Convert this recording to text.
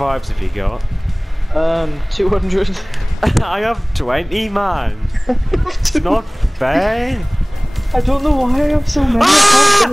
Vibes, have you got? Um, 200. I have 20, man. it's not fair. I don't know why I have so many. Ah!